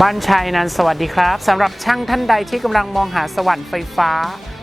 บ้านชัยนันสวัสดีครับสำหรับช่างท่านใดที่กำลังมองหาสวรรค์ไฟฟ้า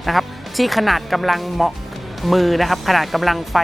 นะครับที่ขนาดกำลังเหมาะมือนะครับ ขนาดกำลังไฟ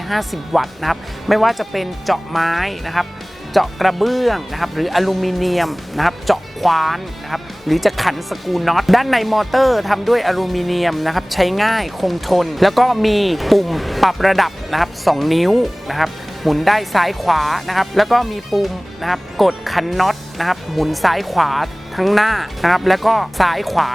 550 วัตต์นะครับไม่ว่าจะเป็นเจาะไม้นะครับ เจาะกระเบื้องนะครับหรืออลูมิเนียมนะครับเจาะควานนะครับหรือจะขันสกรูน็อตด้านในมอเตอร์ทำด้วยอลูมิเนียมนะครับใช้ง่ายคงทน แล้วก็มีปุ่มปรับระดับนะครับ 2 นิ้วนะครับหมุนได้ซ้ายขวานะครับ แล้วก็มีปุ่มนะครับกดคันน็อต นะครับ หมุนซ้ายขวาทั้งหน้านะครับ แล้วก็ซ้ายขวา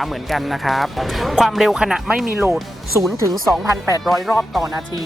เหมือนกันนะครับ ความเร็วขณะไม่มีโหลด 0 ถึง 2,800 รอบต่อนาที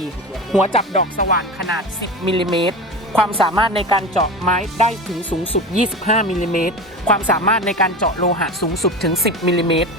หัวจับดอกสว่านขนาด 10 มิลลิเมตร ความสามารถในการเจาะไม้ได้ถึงสูงสุด 25มิลลิเมตร ความสามารถในการเจาะโลหะสูงสุดถึง 10มิลลิเมตร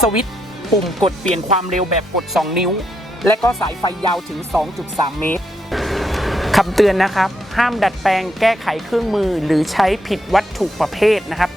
สวิตช์ปุ่มกดเปลี่ยนความเร็วแบบกด 2 นิ้ว และก็สายไฟยาวถึง 2.3 เมตร คำเตือนนะครับ ห้ามดัดแปลงแก้ไขเครื่องมือ หรือใช้ผิดวัตถุประเภทนะครับ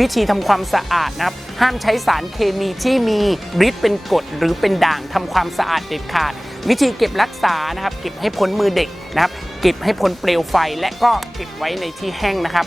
วิธีทำความสะอาดนะครับ ห้ามใช้สารเคมีที่มีฤทธิ์เป็นกรดหรือเป็นด่างทำความสะอาดเด็ดขาด วิธีเก็บรักษานะครับ เก็บให้พ้นมือเด็กนะครับ เก็บให้พ้นเปลวไฟและก็เก็บไว้ในที่แห้งนะครับ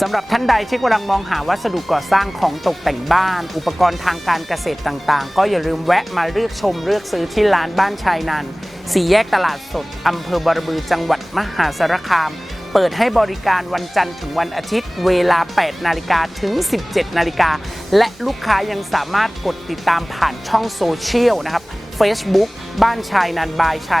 สำหรับท่านใดที่กำลังมองหาวัสดุก่อสร้างของตกแต่งบ้าน อุปกรณ์ทางการเกษตรต่างๆ ก็อย่าลืมแวะมาเลือกชมเลือกซื้อที่ร้านบ้านชายนัน สี่แยกตลาดสดอำเภอบรบือจังหวัดมหาสารคาม เปิดให้บริการวันจันทร์ถึงวันอาทิตย์ เวลา 8 นาฬิกาถึง 17 นาฬิกา และลูกค้ายังสามารถกดติดตามผ่านช่องโซเชียลนะครับ Facebook บ้านชายนันบายชา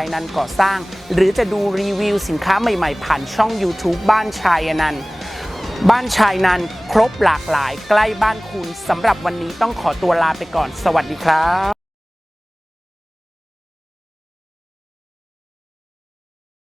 ยนันก่อสร้าง หรือจะดูรีวิวสินค้าใหม่ๆ ผ่านช่อง YouTube บ้านชายนันบ้านชายนันครบหลากหลายใกล้บ้านคุณสำหรับวันนี้ต้องขอตัวลาไปก่อน สวัสดีครับ